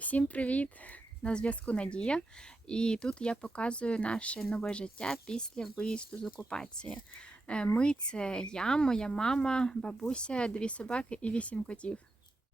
Усім привіт! На зв'язку Надія. І тут я показую наше нове життя після виїзду з окупації. Е, Ми це я, моя мама, бабуся, дві собаки і вісім котів.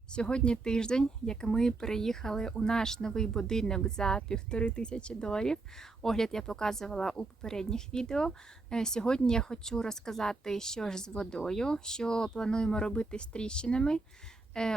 Сьогодні тиждень, як ми переїхали у наш новий будинок за півтори тисячі доларів. Огляд я показувала у попередніх відео. Е, Сьогодні я хочу розказати, що ж з водою, що плануємо робити з тріщинами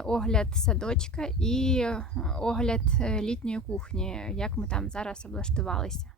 огляд садочка і е, огляд е, літньої кухні, як ми там зараз облаштувалися.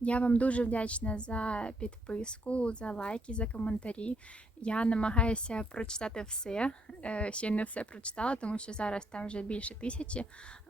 Я вам дуже вдячна за підписку, за лайки, за коментарі. Я намагаюся прочитати все. Е, Ще не все прочитала, тому що зараз там вже більше тисячі.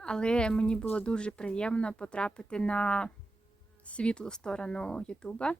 Але мені було дуже приємно потрапити на світлу сторону Ютуба.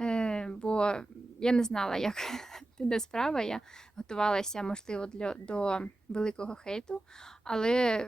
Е, Бо я не знала, як піде справа. Я готувалася, можливо, для, до великого хейту, але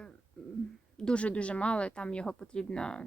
дуже-дуже мало, там його потрібно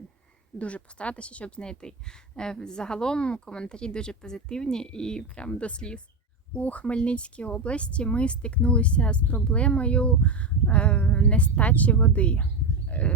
дуже постаратися, щоб знайти. Е, Загалом коментарі дуже позитивні і прям до сліз. У Хмельницькій області ми стикнулися з проблемою е, нестачі води.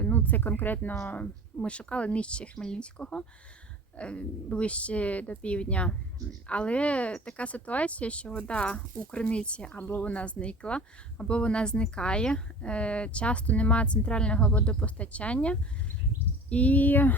Ну, це конкретно ми шукали нижче Хмельницького, ближче до півдня. Але така ситуація, що вода у криниці або вона зникла, або вона зникає. Е, Часто немає центрального водопостачання. Е,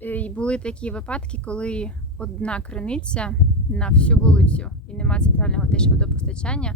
і були такі випадки, коли одна криниця на всю вулицю і немає центрального теж водопостачання.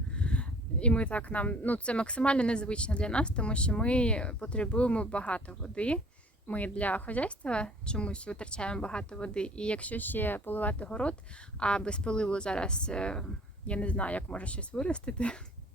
І ми так нам, ну це максимально незвично для нас, тому що ми потребуємо багато води. Ми для хазяйства чомусь витрачаємо багато води. І якщо ще поливати город, а без поливу зараз е, я не знаю, як може щось виростити,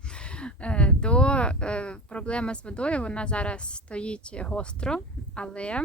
е, то е, проблема з водою вона зараз стоїть гостро, але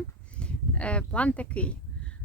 план такий.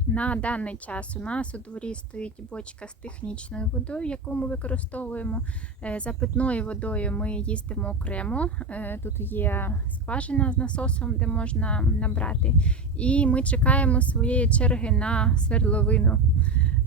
На даний час у нас у дворі стоїть бочка з технічною водою, яку ми використовуємо. Е, За питною водою ми їздимо окремо. Е, Тут є скважина з насосом, де можна набрати. І ми чекаємо своєї черги на свердловину.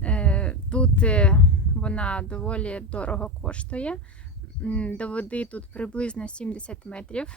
Е, Тут вона доволі дорого коштує. До води тут приблизно 70 метрів.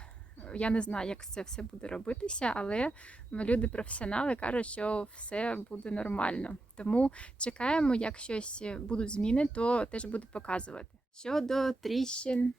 Я не знаю, як це все буде робитися, але люди професіонали кажуть, що все буде нормально. Тому чекаємо, як щось будуть зміни, то теж буду показувати. Щодо тріщин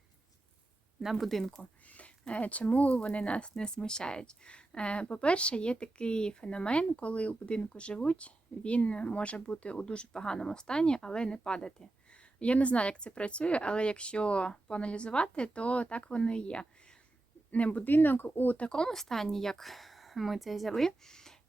на будинку. Е, Чому вони нас не смущають? Е, По-перше, є такий феномен, коли у будинку живуть, він може бути у дуже поганому стані, але не падати. Я не знаю, як це працює, але якщо поаналізувати, то так воно і є. Не будинок у такому стані, як ми це взяли,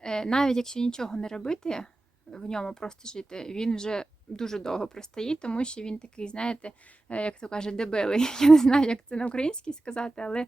е, навіть якщо нічого не робити, в ньому просто жити, він вже дуже довго простоїть, тому що він такий, знаєте, е, як то каже, дебелий. Я не знаю, як це на українській сказати, але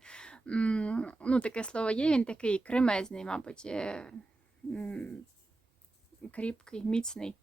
ну, таке слово є, він такий кремезний, мабуть, е, кріпкий, міцний.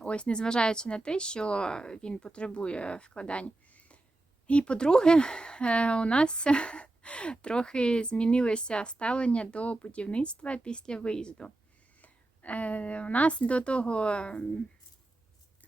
Ось, незважаючи на те, що він потребує вкладань. І по-друге, у нас трохи змінилося ставлення до будівництва після виїзду. Е, У нас до того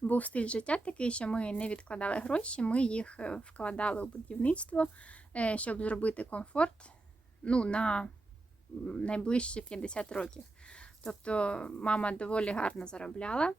був стиль життя такий, що ми не відкладали гроші, ми їх е, вкладали у будівництво, е, щоб зробити комфорт ну, на найближчі 50 років. Тобто мама доволі гарно заробляла.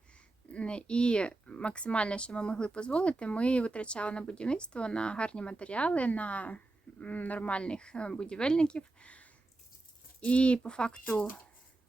І максимально, що ми могли дозволити, ми витрачали на будівництво, на гарні матеріали, на нормальних е, будівельників. І по факту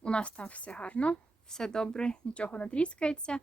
у нас там все гарно, все добре, нічого не тріскається,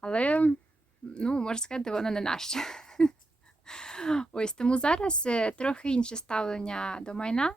але, ну, можна сказати, воно не наше. Ось тому зараз е, трохи інше ставлення до майна.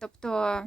Тобто,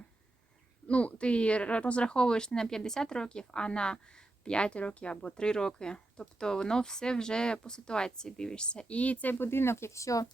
ну, ти розраховуєш не на 50 років, а на 5 років або 3 роки. Тобто воно все вже по ситуації дивишся. І цей будинок, якщо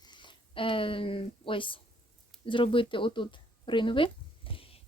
е, ось зробити отут ринви,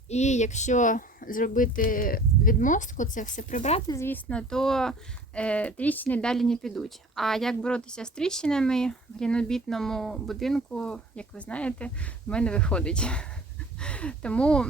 і якщо зробити відмостку, це все прибрати, звісно, то е, тріщини далі не підуть. А як боротися з тріщинами в глінобітному будинку, як ви знаєте, в мене виходить. Тому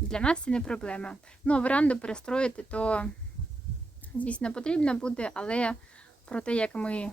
для нас це не проблема. Ну, а веранду перестроїти, то, звісно, потрібно буде, але про те, як ми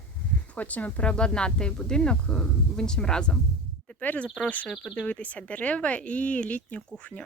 хочемо переобладнати будинок е, в іншим разом. тепер запрошую подивитися дерева і літню кухню.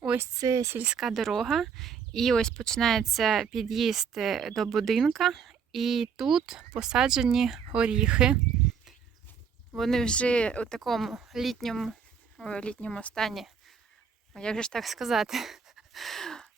Ось це сільська дорога, і ось починається під'їзд е, до будинка, і тут посаджені горіхи. Вони вже у такому літньому, літньому стані. Як же ж так сказати?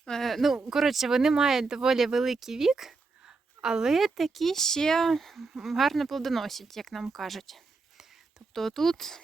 Е, Ну, коротше, вони мають доволі великий вік, але такі ще гарно плодоносять, як нам кажуть. Тобто тут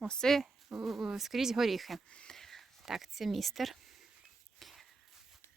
усе скрізь горіхи. Так, це містер.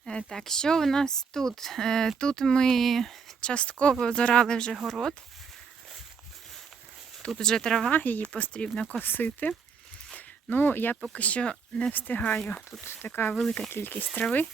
Е, Так, що в нас тут? Е, Тут ми частково зорали вже город. Тут вже трава, її потрібно косити. Ну, я поки що не встигаю. Тут така велика кількість трави.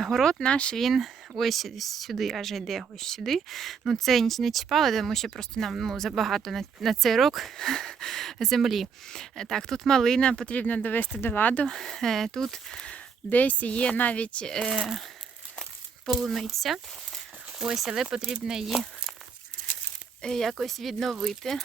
Город наш, він ось сюди аж йде, ось сюди. Ну, це не чіпали, тому що просто нам ну, забагато на, на цей рок землі. Е, Так, тут малина потрібно довести до ладу. Е, Тут десь є навіть е, полуниця. Ось, але потрібно її е, якось відновити.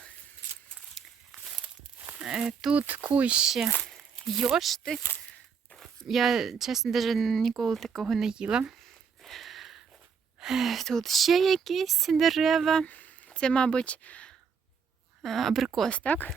Тут кущі йошти. Я, чесно, навіть ніколи такого не їла. Тут ще якісь дерева. Це, мабуть, е, абрикос, так?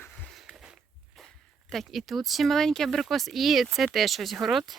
Так, і тут ще маленький абрикос, і це теж ось город,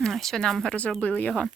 е, що нам розробили його.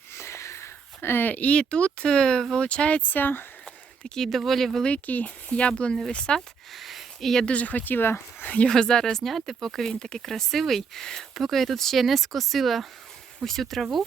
Е, І тут, виходить, такий доволі великий яблуневий сад. І я дуже хотіла його зараз зняти, поки він такий красивий, поки я тут ще не скосила усю траву.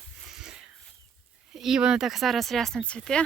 І воно так зараз рясно цвіте.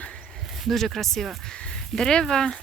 Дуже красиво. Дерева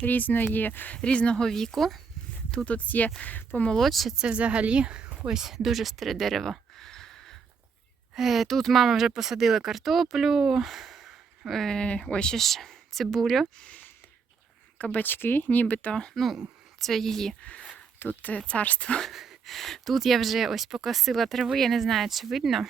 різної, різного віку. Тут от є помолодше, це взагалі ось дуже старе дерево. Е, Тут мама вже посадила картоплю, е, ось ж цибулю, кабачки, нібито, ну, це її тут е, царство. Тут я вже ось покосила траву, я не знаю, чи видно.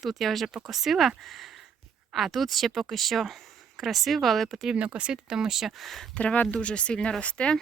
Тут я вже покосила, а тут ще поки що красиво, але потрібно косити, тому що трава дуже сильно росте.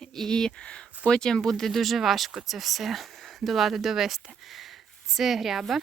І потім буде дуже важко це все до ладу довести. Це гряба.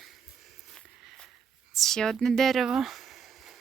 Ще одне дерево.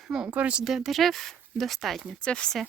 Ну, коротше, дерев достатньо. Це все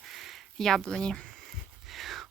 яблуні.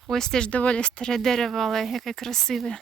Ось теж доволі старе дерево, але яке красиве.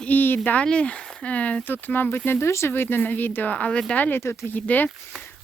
І далі, е, тут, мабуть, не дуже видно на відео, але далі тут йде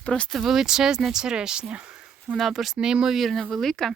просто величезна черешня. Вона просто неймовірно велика.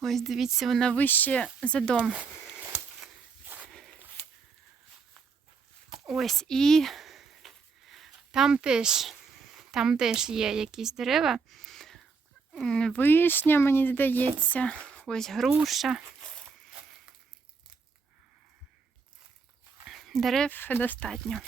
Ось дивіться, вона вище за дом. Ось і там теж, там теж є якісь дерева. Вишня, мені здається, ось груша. Дерев достатньо.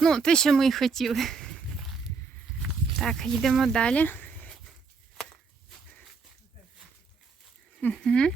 Ну, те, що ми і хотіли. Так, йдемо далі. Угу.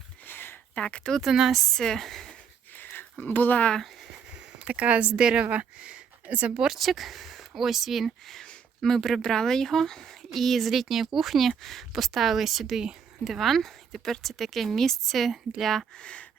Так, тут у нас е, була така з дерева заборчик. Ось він. Ми прибрали його і з літньої кухні поставили сюди диван. Тепер це таке місце для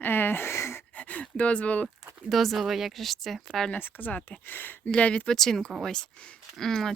е, дозволу, дозволу, як же ж це правильно сказати, для відпочинку. Ось.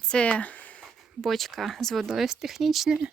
Це бочка з водою з технічною.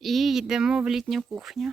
І йдемо в літню кухню.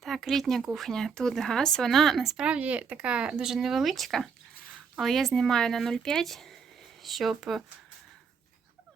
Так, літня кухня. Тут газ. Вона насправді така дуже невеличка, але я знімаю на 0,5, щоб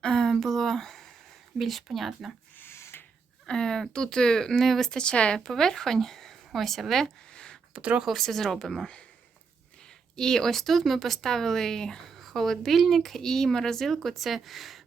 е, було більш понятно. Е, Тут е, не вистачає поверхонь, ось, але потроху все зробимо. І ось тут ми поставили холодильник і морозилку. Це,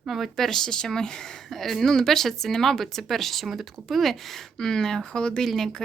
мабуть, перше, що ми. Ну, не перше, це не мабуть, це перше, що ми тут купили. Холодильник.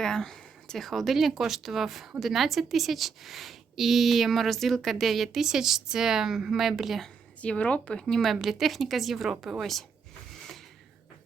Цей холодильник коштував 11 тисяч. І морозилка 9 тисяч це меблі з Європи. Ні, меблі, техніка з Європи. Ось.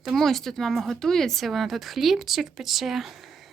Тому ось тут мама готується, вона тут хлібчик пече.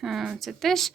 Е, Це теж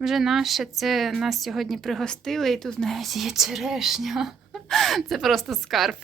вже наше. Це нас сьогодні пригостили, і тут навіть є черешня. Це просто скарб.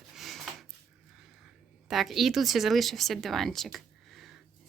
Так, і тут ще залишився диванчик.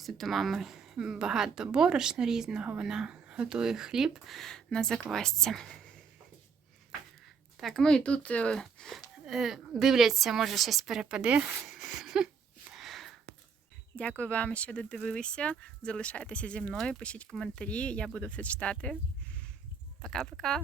Тут у мами багато борошна різного, вона готує хліб на заквасці. Так, ну і тут е, е, дивляться, може щось перепаде. Дякую вам, що додивилися. Залишайтеся зі мною, пишіть коментарі, я буду все читати. Пока-пока.